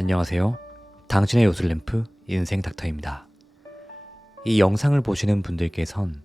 안녕하세요. 당신의 요술램프 인생 닥터입니다. 이 영상을 보시는 분들께선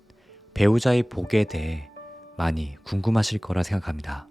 배우자의 복에 대해 많이 궁금하실 거라 생각합니다.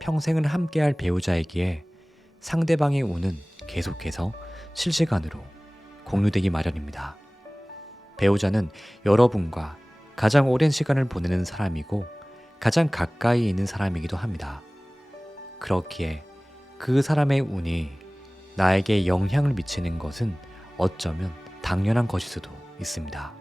평생을 함께할 배우자이기에 상대방의 운은 계속해서 실시간으로 공유되기 마련입니다. 배우자는 여러분과 가장 오랜 시간을 보내는 사람이고 가장 가까이 있는 사람이기도 합니다. 그렇기에 그 사람의 운이 나에게 영향을 미치는 것은 어쩌면 당연한 것일 수도 있습니다.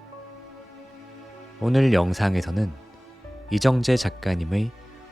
오늘 영상에서는 이정재 작가님의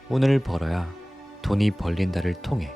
오늘 벌어야 돈이 벌린다를 통해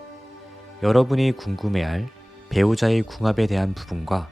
여러분이 궁금해할 배우자의 궁합에 대한 부분과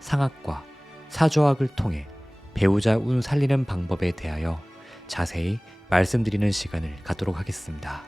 상학과 사조학을 통해 배우자 운 살리는 방법에 대하여 자세히 말씀드리는 시간을 갖도록 하겠습니다.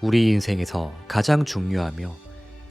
우리 인생에서 가장 중요하며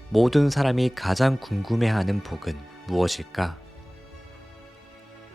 모든 사람이 가장 궁금해하는 복은 무엇일까?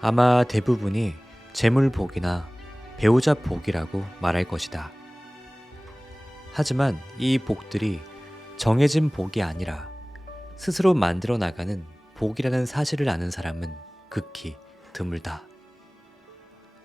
아마 대부분이 재물 복이나 배우자 복이라고 말할 것이다. 하지만 이 복들이 정해진 복이 아니라 스스로 만들어 나가는 복이라는 사실을 아는 사람은 극히 드물다.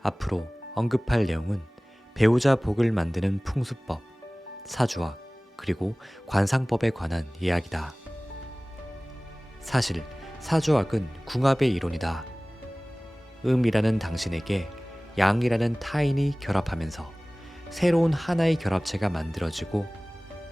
앞으로 언급할 내용은 배우자 복을 만드는 풍수법, 사주학, 그리고 관상법에 관한 이야기다. 사실 사주학은 궁합의 이론이다. 음이라는 당신에게 양이라는 타인이 결합하면서 새로운 하나의 결합체가 만들어지고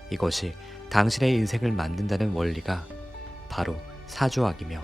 이것이 당신의 인생을 만든다는 원리가 바로 사주학이며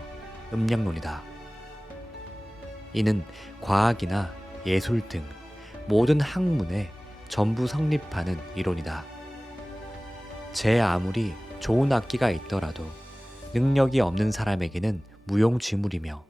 음양론이다. 이는 과학이나 예술 등 모든 학문에 전부 성립하는 이론이다. 제 아무리 좋은 악기가 있더라도 능력이 없는 사람에게는 무용지물이며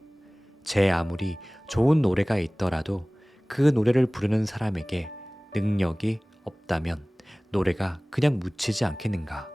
제 아무리 좋은 노래가 있더라도 그 노래를 부르는 사람에게 능력이 없다면 노래가 그냥 묻히지 않겠는가?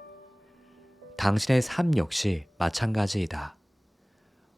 당신의 삶 역시 마찬가지이다.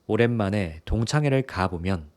오랜만에 동창회를 가보면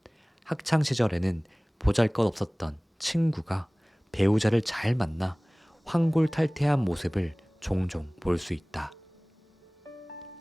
학창 시절에는 보잘 것 없었던 친구가 배우자를 잘 만나 황골탈퇴한 모습을 종종 볼 수 있다.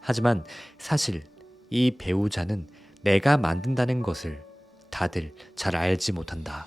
하지만 사실 이 배우자는 내가 만든다는 것을 다들 잘 알지 못한다.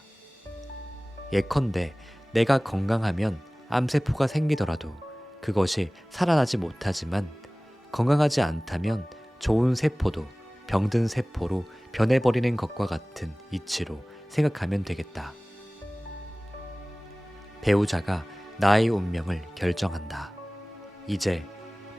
예컨대 내가 건강하면 암세포가 생기더라도 그것이 살아나지 못하지만 건강하지 않다면 좋은 세포도 병든 세포로 변해버리는 것과 같은 이치로 생각하면 되겠다. 배우자가 나의 운명을 결정한다. 이제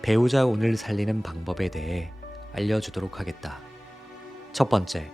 배우자 운을 살리는 방법에 대해 알려주도록 하겠다. 첫 번째,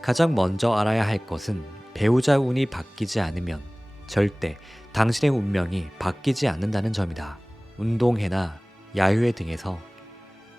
가장 먼저 알아야 할 것은 배우자 운이 바뀌지 않으면 절대 당신의 운명이 바뀌지 않는다는 점이다. 운동회나 야유회 등에서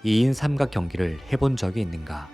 2인 삼각 경기를 해본 적이 있는가?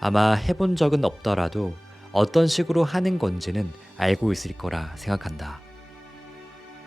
아마 해본 적은 없더라도 어떤 식으로 하는 건지는 알고 있을 거라 생각한다.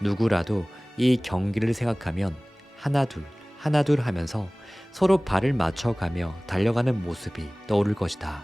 누구라도 이 경기를 생각하면 하나둘, 하나둘 하면서 서로 발을 맞춰가며 달려가는 모습이 떠오를 것이다.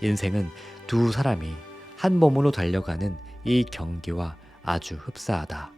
인생은 두 사람이 한 몸으로 달려가는 이 경기와 아주 흡사하다.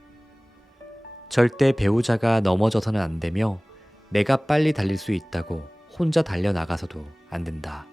절대 배우자가 넘어져서는 안 되며 내가 빨리 달릴 수 있다고 혼자 달려나가서도 안 된다.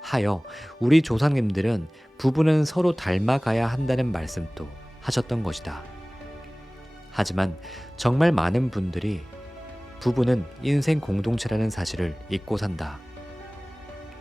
하여 우리 조상님들은 부부는 서로 닮아가야 한다는 말씀도 하셨던 것이다. 하지만 정말 많은 분들이 부부는 인생 공동체라는 사실을 잊고 산다.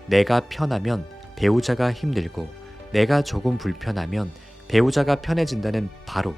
내가 편하면 배우자가 힘들고 내가 조금 불편하면 배우자가 편해진다는 바로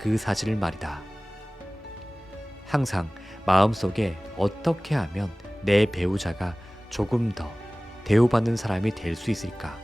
그 사실을 말이다. 항상 마음속에 어떻게 하면 내 배우자가 조금 더 대우받는 사람이 될 수 있을까?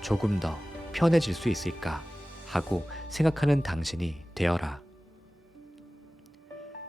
조금 더 편해질 수 있을까? 하고 생각하는 당신이 되어라.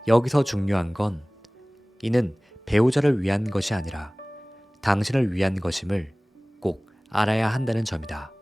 여기서 중요한 건 이는 배우자를 위한 것이 아니라 당신을 위한 것임을 꼭 알아야 한다는 점이다.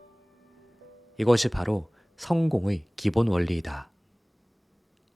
이것이 바로 성공의 기본 원리이다.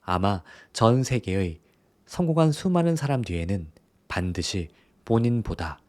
아마 전 세계의 성공한 수많은 사람 뒤에는 반드시 본인보다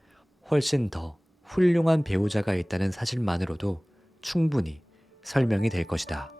훨씬 더 훌륭한 배우자가 있다는 사실만으로도 충분히 설명이 될 것이다.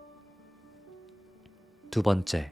두 번째,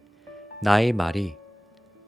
나의 말이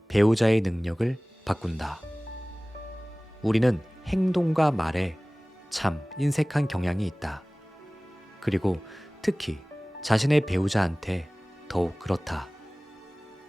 배우자의 능력을 바꾼다. 우리는 행동과 말에 참 인색한 경향이 있다. 그리고 특히 자신의 배우자한테 더욱 그렇다.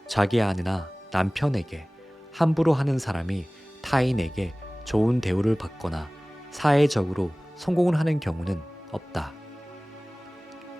자기 아내나 남편에게 함부로 하는 사람이 타인에게 좋은 대우를 받거나 사회적으로 성공을 하는 경우는 없다.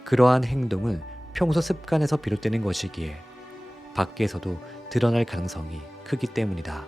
그러한 행동은 평소 습관에서 비롯되는 것이기에 밖에서도 드러날 가능성이 크기 때문이다.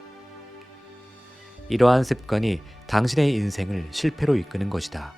이러한 습관이 당신의 인생을 실패로 이끄는 것이다.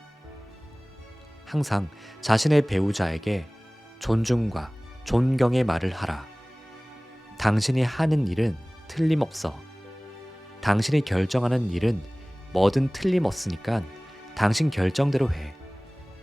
항상 자신의 배우자에게 존중과 존경의 말을 하라. 당신이 하는 일은 틀림없어. 당신이 결정하는 일은 뭐든 틀림없으니까 당신 결정대로 해.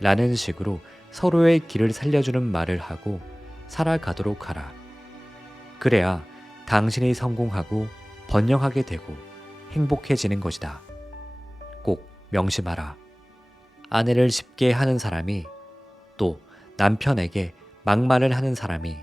라는 식으로 서로의 길을 살려주는 말을 하고 살아가도록 하라. 그래야 당신이 성공하고 번영하게 되고 행복해지는 것이다. 꼭 명심하라. 아내를 쉽게 하는 사람이 또 남편에게 막말을 하는 사람이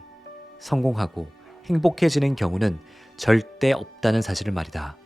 성공하고 행복해지는 경우는 절대 없다는 사실을 말이다.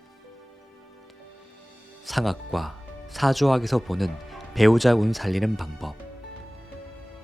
상학과 사주학에서 보는 배우자 운 살리는 방법.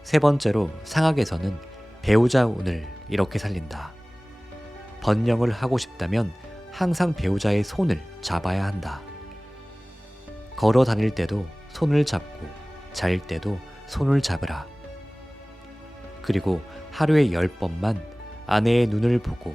세 번째로 상학에서는 배우자 운을 이렇게 살린다. 번영을 하고 싶다면 항상 배우자의 손을 잡아야 한다. 걸어 다닐 때도 손을 잡고 잘 때도 손을 잡으라. 그리고 하루에 열 번만 아내의 눈을 보고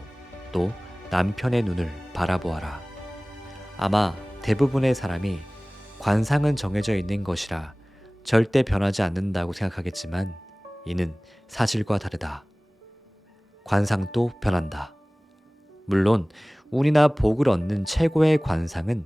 또 남편의 눈을 바라보아라. 아마 대부분의 사람이 관상은 정해져 있는 것이라 절대 변하지 않는다고 생각하겠지만 이는 사실과 다르다. 관상도 변한다. 물론 운이나 복을 얻는 최고의 관상은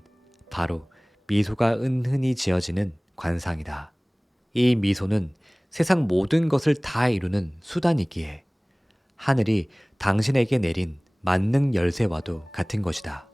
바로 미소가 은흔히 지어지는 관상이다. 이 미소는 세상 모든 것을 다 이루는 수단이기에 하늘이 당신에게 내린 만능 열쇠와도 같은 것이다.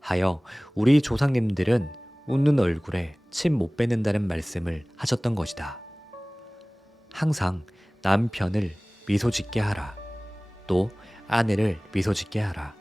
하여 우리 조상님들은 웃는 얼굴에 침 못 뱉는다는 말씀을 하셨던 것이다. 항상 남편을 미소 짓게 하라. 또 아내를 미소 짓게 하라.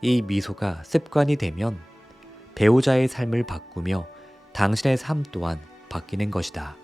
이 미소가 습관이 되면 배우자의 삶을 바꾸며 당신의 삶 또한 바뀌는 것이다.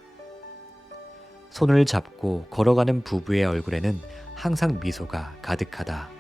손을 잡고 걸어가는 부부의 얼굴에는 항상 미소가 가득하다.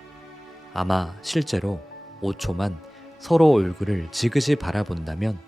아마 실제로 5초만 서로 얼굴을 지그시 바라본다면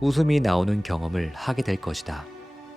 웃음이 나오는 경험을 하게 될 것이다.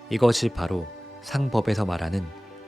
이것이 바로 상법에서 말하는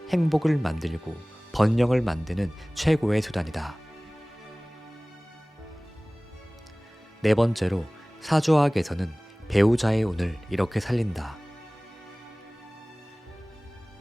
행복을 만들고 번영을 만드는 최고의 수단이다. 네 번째로 사주학에서는 배우자의 운을 이렇게 살린다.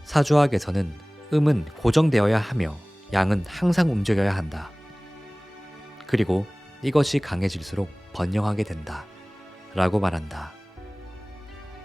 사주학에서는 음은 고정되어야 하며 양은 항상 움직여야 한다. 그리고 이것이 강해질수록 번영하게 된다. 라고 말한다.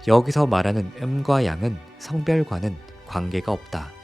여기서 말하는 음과 양은 성별과는 관계가 없다.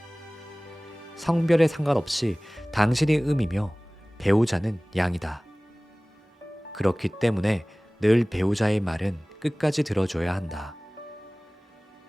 성별에 상관없이 당신이 음이며 배우자는 양이다. 그렇기 때문에 늘 배우자의 말은 끝까지 들어줘야 한다.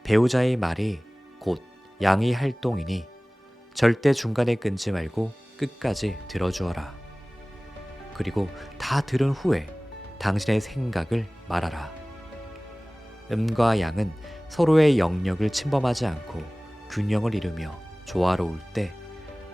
배우자의 말이 곧 양의 활동이니 절대 중간에 끊지 말고 끝까지 들어주어라. 그리고 다 들은 후에 당신의 생각을 말하라. 음과 양은 서로의 영역을 침범하지 않고 균형을 이루며 조화로울 때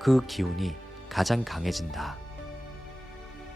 그 기운이 가장 강해진다.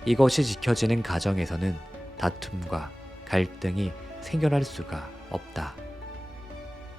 이것이 지켜지는 가정에서는 다툼과 갈등이 생겨날 수가 없다.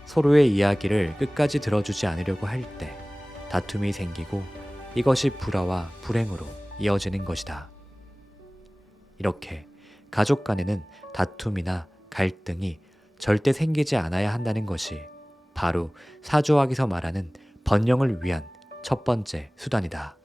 서로의 이야기를 끝까지 들어주지 않으려고 할 때 다툼이 생기고 이것이 불화와 불행으로 이어지는 것이다. 이렇게 가족 간에는 다툼이나 갈등이 절대 생기지 않아야 한다는 것이 바로 사주학에서 말하는 번영을 위한 첫 번째 수단이다.